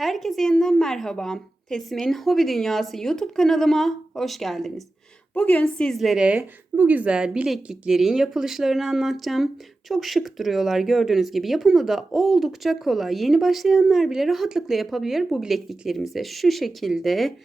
Herkese yeniden merhaba. Teslim'in Hobi Dünyası YouTube kanalıma hoş geldiniz. Bugün sizlere bu güzel bilekliklerin yapılışlarını anlatacağım. Çok şık duruyorlar gördüğünüz gibi. Yapımı da oldukça kolay. Yeni başlayanlar bile rahatlıkla yapabilir bu bilekliklerimize. Şu şekilde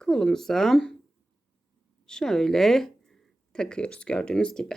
kolumuza şöyle takıyoruz gördüğünüz gibi.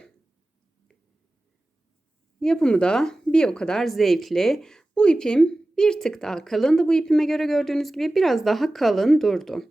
Yapımı da bir o kadar zevkli. Bu ipim bir tık daha kalındı bu ipime göre gördüğünüz gibi biraz daha kalın durdu.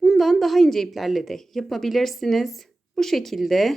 Bundan daha ince iplerle de yapabilirsiniz. Bu şekilde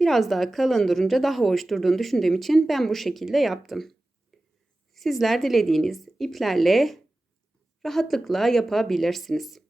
biraz daha kalın durunca daha hoş durduğunu düşündüğüm için ben bu şekilde yaptım. Sizler dilediğiniz iplerle rahatlıkla yapabilirsiniz.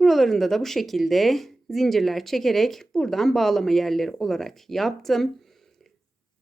Buralarında da bu şekilde zincirler çekerek buradan bağlama yerleri olarak yaptım.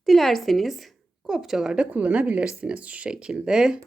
Dilerseniz kopçalarda kullanabilirsiniz şu şekilde.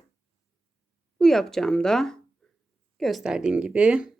Bu yapacağımda gösterdiğim gibi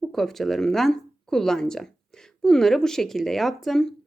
bu kopçalarımdan kullanacağım. Bunları bu şekilde yaptım.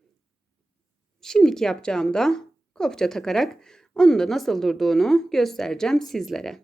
Şimdiki yapacağımda kopça takarak onun da nasıl durduğunu göstereceğim sizlere.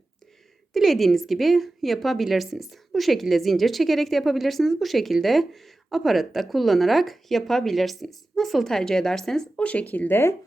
Dilediğiniz gibi yapabilirsiniz. Bu şekilde zincir çekerek de yapabilirsiniz. Bu şekilde aparatta kullanarak yapabilirsiniz. Nasıl tercih ederseniz o şekilde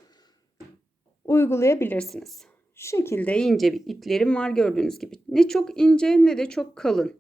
uygulayabilirsiniz. Şu şekilde ince bir iplerim var gördüğünüz gibi. Ne çok ince ne de çok kalın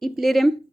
iplerim.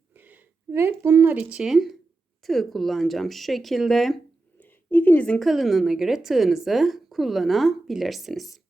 Ve bunlar için tığ kullanacağım şu şekilde. İpinizin kalınlığına göre tığınızı kullanabilirsiniz.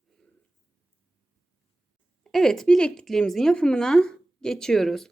Evet bilekliklerimizin yapımına geçiyoruz.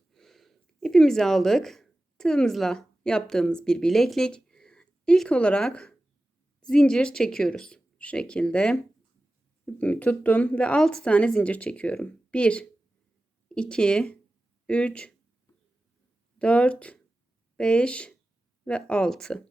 İpimizi aldık. Tığımızla yaptığımız bir bileklik. İlk olarak zincir çekiyoruz şekilde ipimi tuttum ve 6 tane zincir çekiyorum. 1 2 3 4 5 ve 6.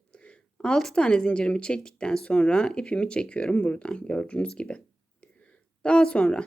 6 tane zincirimi çektikten sonra ipimi çekiyorum buradan gördüğünüz gibi. Daha sonra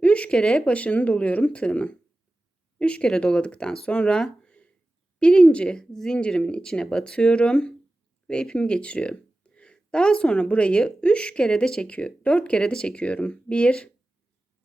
3 kere başını doluyorum tığımın. 3 kere doladıktan sonra birinci zincirimin içine batıyorum ve ipimi geçiriyorum. Daha sonra burayı 3 kere de çekiyor. 4 kere de çekiyorum. 1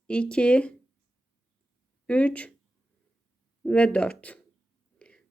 2 3 ve 4.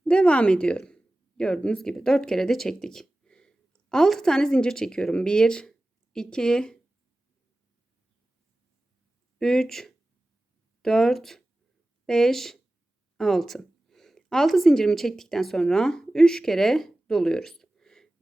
Devam ediyorum. Gördüğünüz gibi 4 kere de çektik. 6 tane zincir çekiyorum. 1 2 3 4 5 6. 6 zincirimi çektikten sonra 3 kere doluyoruz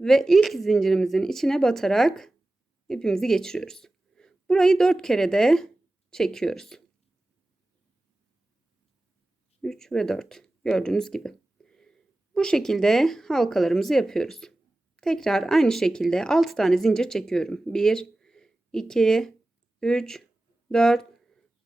ve ilk zincirimizin içine batarak ipimizi geçiriyoruz. Burayı 4 kere de çekiyoruz. 3 ve 4 gördüğünüz gibi. Bu şekilde halkalarımızı yapıyoruz. Tekrar aynı şekilde 6 tane zincir çekiyorum. 1 2 3 4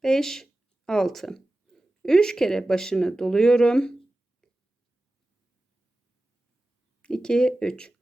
5 6 3 kere başını doluyorum. 2 3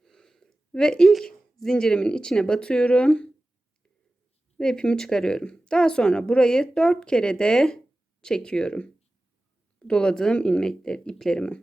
ve ilk zincirimin içine batıyorum. Ve ipimi çıkarıyorum. Daha sonra burayı dört kere de çekiyorum. Doladığım ilmekler, iplerimi.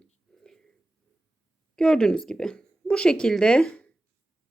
Gördüğünüz gibi. Bu şekilde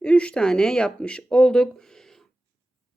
3 tane yapmış olduk.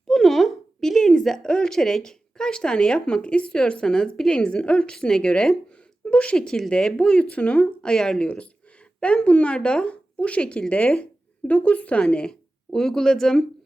Bunu bileğinize ölçerek kaç tane yapmak istiyorsanız bileğinizin ölçüsüne göre bu şekilde boyutunu ayarlıyoruz. Ben bunlarda bu şekilde 9 tane uyguladım.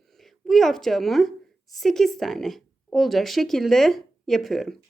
Bu yapacağımı 8 tane olacak şekilde yapıyorum.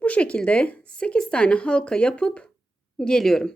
Bu şekilde 8 tane halka yapıp geliyorum.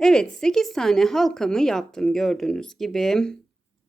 Evet 8 tane halkamı yaptım gördüğünüz gibi.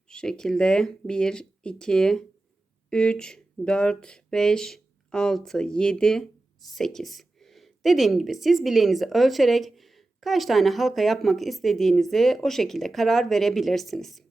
Şu şekilde 1, 2, 3, 4, 5, 6, 7, 8. Dediğim gibi siz bileğinizi ölçerek Kaç tane halka yapmak istediğinizi o şekilde karar verebilirsiniz.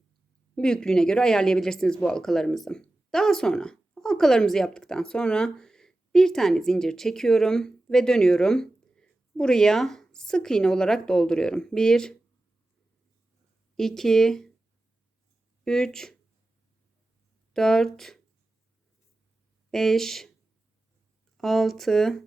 Büyüklüğüne göre ayarlayabilirsiniz bu halkalarımızı. Daha sonra halkalarımızı yaptıktan sonra bir tane zincir çekiyorum ve dönüyorum. Buraya sık iğne olarak dolduruyorum. 1 2 3 4 5 6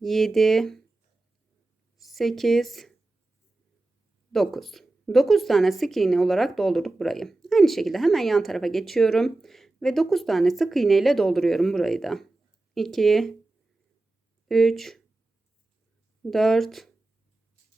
7 8 9 9 tane sık iğne olarak doldurduk burayı. Aynı şekilde hemen yan tarafa geçiyorum. Ve 9 tane sık iğne ile dolduruyorum burayı da. 2, 3, 4,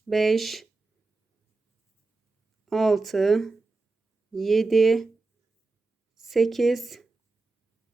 5, 6, 7, 8,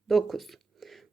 9.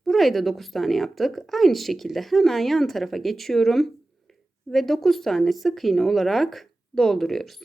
Burayı da 9 tane yaptık. Aynı şekilde hemen yan tarafa geçiyorum. Ve 9 tane sık iğne olarak dolduruyoruz.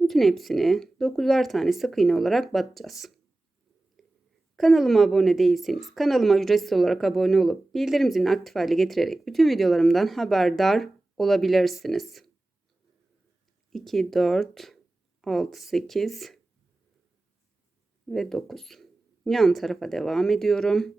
Bütün hepsini 9'ar tane sık iğne olarak batacağız. Kanalıma abone değilseniz kanalıma ücretsiz olarak abone olup bildirim zilini aktif hale getirerek bütün videolarımdan haberdar olabilirsiniz. 2, 4, 6, 8 ve 9. Yan tarafa devam ediyorum.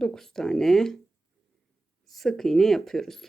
9 tane sık iğne yapıyoruz.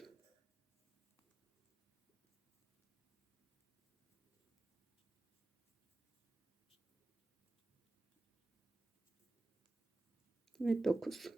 Ve 9.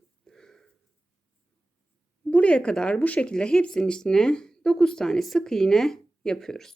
Buraya kadar bu şekilde hepsinin içine 9 tane sık iğne yapıyoruz.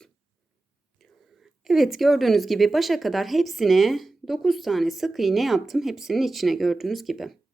Evet gördüğünüz gibi başa kadar hepsine 9 tane sık iğne yaptım. Hepsinin içine gördüğünüz gibi.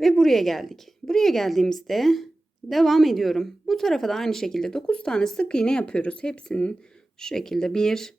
Ve buraya geldik. Buraya geldiğimizde devam ediyorum. Bu tarafa da aynı şekilde 9 tane sık iğne yapıyoruz. Hepsinin şu şekilde 1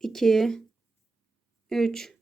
2 3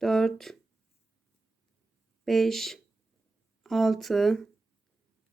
4 5 6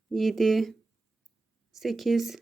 7 8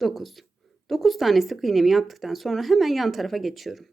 9 9 tane sık iğnemi yaptıktan sonra hemen yan tarafa geçiyorum.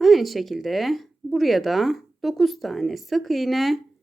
Aynı şekilde buraya da 9 tane sık iğne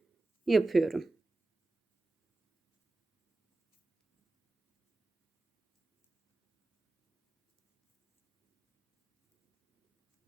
yapıyorum.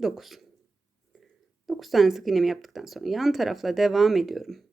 Dokuz. Dokuz tane sık iğnemi yaptıktan sonra yan tarafla devam ediyorum.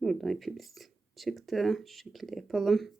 Burada ipimiz çıktı. Şu şekilde yapalım.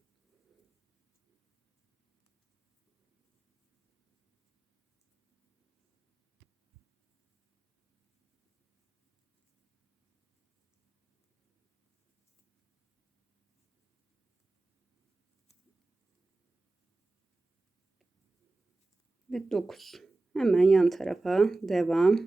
Ve 9. Hemen yan tarafa devam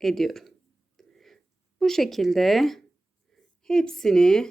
ediyorum. Bu şekilde hepsini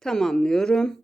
tamamlıyorum.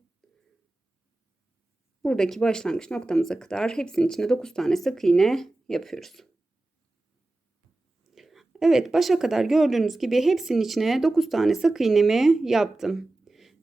Buradaki başlangıç noktamıza kadar hepsinin içine 9 tane sık iğne yapıyoruz. Evet başa kadar gördüğünüz gibi hepsinin içine 9 tane sık iğnemi yaptım.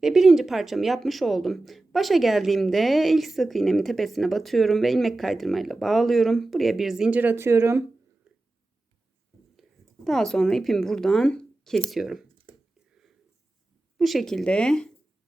Ve birinci parçamı yapmış oldum. Başa geldiğimde ilk sık iğnemin tepesine batıyorum ve ilmek kaydırmayla bağlıyorum. Buraya bir zincir atıyorum. Daha sonra ipimi buradan kesiyorum. Bu şekilde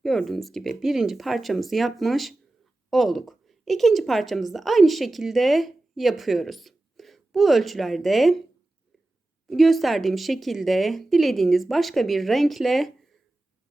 gördüğünüz gibi birinci parçamızı yapmış olduk. İkinci parçamızı da aynı şekilde yapıyoruz. Bu ölçülerde gösterdiğim şekilde dilediğiniz başka bir renkle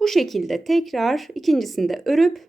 bu şekilde tekrar ikincisinde örüp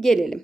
gelelim.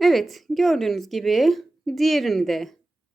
Evet gördüğünüz gibi diğerini de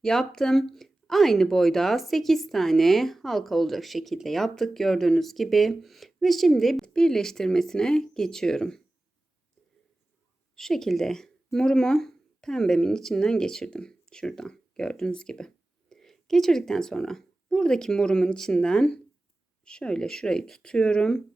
yaptım. Aynı boyda 8 tane halka olacak şekilde yaptık gördüğünüz gibi. Ve şimdi birleştirmesine geçiyorum. Şu şekilde morumu pembemin içinden geçirdim. Şuradan gördüğünüz gibi. Geçirdikten sonra buradaki morumun içinden şöyle şurayı tutuyorum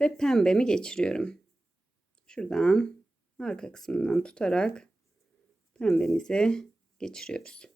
ve pembemi geçiriyorum. Şuradan arka kısmından tutarak pembemizi geçiriyoruz.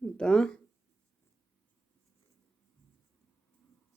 Burada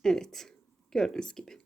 Evet gördüğünüz gibi.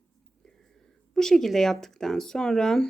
Bu şekilde yaptıktan sonra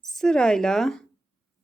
sırayla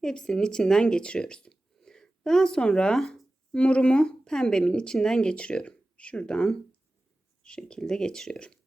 hepsinin içinden geçiriyoruz. Daha sonra morumu pembemin içinden geçiriyorum. Şuradan şekilde geçiriyorum.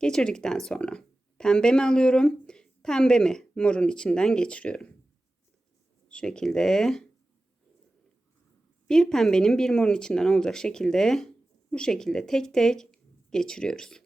Geçirdikten sonra pembemi alıyorum. Pembemi morun içinden geçiriyorum. Şu şekilde bir pembenin bir morun içinden olacak şekilde bu şekilde tek tek geçiriyoruz.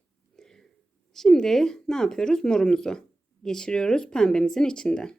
Şimdi ne yapıyoruz? Morumuzu geçiriyoruz pembemizin içinden.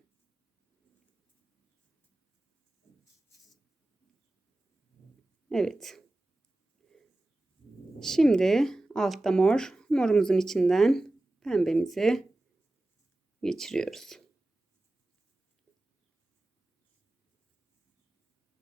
Evet. Şimdi Altta mor. Morumuzun içinden pembemizi geçiriyoruz.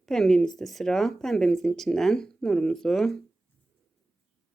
Pembemizde sıra. Pembemizin içinden morumuzu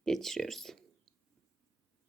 geçiriyoruz.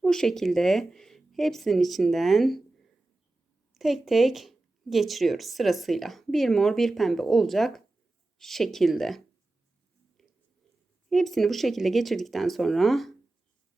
Bu şekilde hepsinin içinden tek tek geçiriyoruz sırasıyla. Bir mor bir pembe olacak şekilde. Hepsini bu şekilde geçirdikten sonra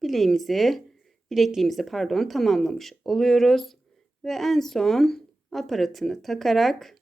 bileğimizi, bilekliğimizi pardon tamamlamış oluyoruz. Ve en son aparatını takarak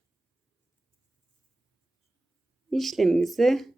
işlemimizi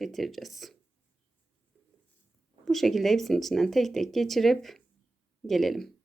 bitireceğiz. Bu şekilde hepsinin içinden tek tek geçirip gelelim.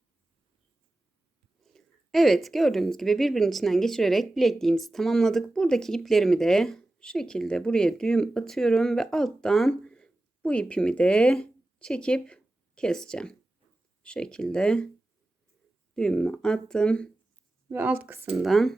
Evet gördüğünüz gibi birbirinin içinden geçirerek bilekliğimizi tamamladık. Buradaki iplerimi de şekilde buraya düğüm atıyorum ve alttan bu ipimi de çekip keseceğim. Bu şekilde düğümümü attım ve alt kısımdan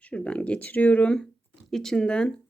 şuradan geçiriyorum içinden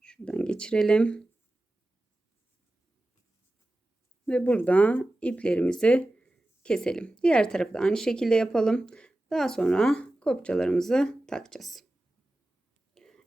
şuradan geçirelim ve burada iplerimizi keselim. Diğer tarafı da aynı şekilde yapalım. Daha sonra kopçalarımızı takacağız.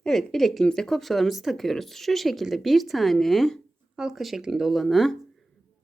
Evet bilekliğimize kopçalarımızı takıyoruz. Şu şekilde bir tane halka şeklinde olanı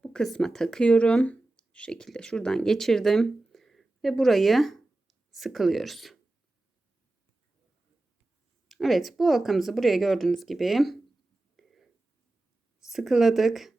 bu kısma takıyorum. Şu şekilde şuradan geçirdim. Ve burayı sıkılıyoruz. Evet bu halkamızı buraya gördüğünüz gibi sıkıladık.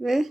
Ve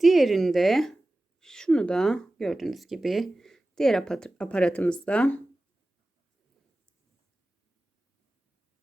diğerinde şunu da gördüğünüz gibi diğer aparatımızda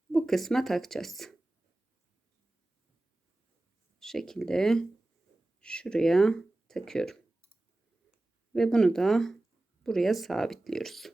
bu kısma takacağız. Şekilde şuraya takıyorum. Ve bunu da buraya sabitliyoruz.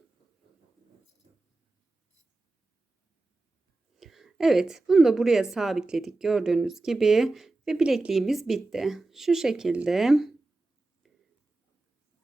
Evet, bunu da buraya sabitledik gördüğünüz gibi ve bilekliğimiz bitti. Şu şekilde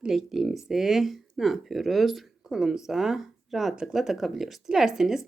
bilekliğimizi ne yapıyoruz? Kolumuza rahatlıkla takabiliyoruz. Dilerseniz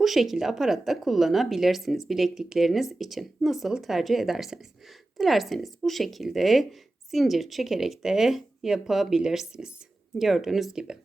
bu şekilde aparatta kullanabilirsiniz bileklikleriniz için. Nasıl tercih ederseniz. Dilerseniz bu şekilde zincir çekerek de yapabilirsiniz. Gördüğünüz gibi.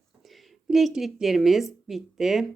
Bilekliklerimiz bitti.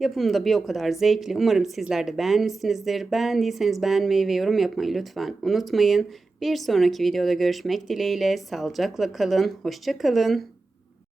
Yapımı da bir o kadar zevkli. Umarım sizler de beğenmişsinizdir. Beğendiyseniz beğenmeyi ve yorum yapmayı lütfen unutmayın. Bir sonraki videoda görüşmek dileğiyle. Sağlıcakla kalın. Hoşça kalın.